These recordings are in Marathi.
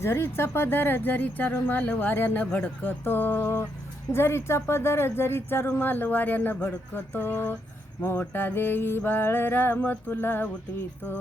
जरीचा पदर जरीचा रुमाल वाऱ्यानं भडकतो. जरीचा पदर जरीचा रुमाल वाऱ्यानं भडकतो. मोठा देवी बाळराम तुला उठवितो.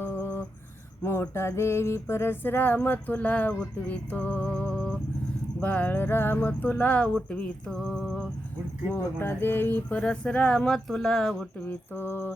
मोठा देवी परशुराम तुला उठवितो. बाळराम तुला उठवितो. मोठा देवी परशुराम तुला उठवितो.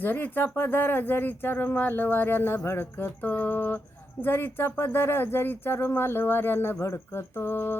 जरीचा पदर जरीचा रुमाल वाऱ्यानं भडकतो. जरीचा पदर जरीचा रुमाल वाऱ्यानं भडकतो.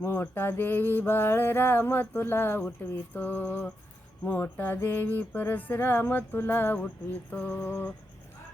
मोठा देवी बाळराम तुला उठवितो. मोठा देवी परशुराम तुला उठवितो.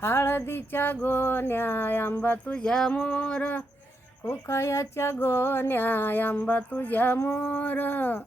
हळदीच्या गोण्या आंबा तुझ्या मोर. कोकायाच्या गोण्या आंबा तुझ्या मोर.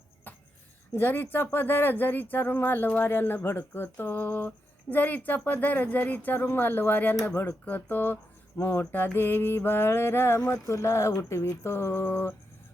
जरीचा पदर जरीचा रुमाल वाऱ्यानं भडकतो. जरीचा पदर जरीचा रुमाल वाऱ्यानं भडकतो. मोठा देवी बाळराम तुला उठवितो.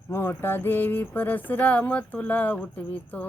मोठा देवी परशुराम तुला उठवितो.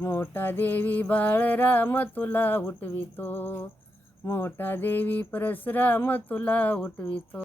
मोठा देवी बाळराम तुला उठवितो. मोठा देवी परशुराम तुला उठवितो.